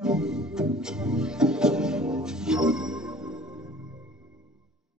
Thank you.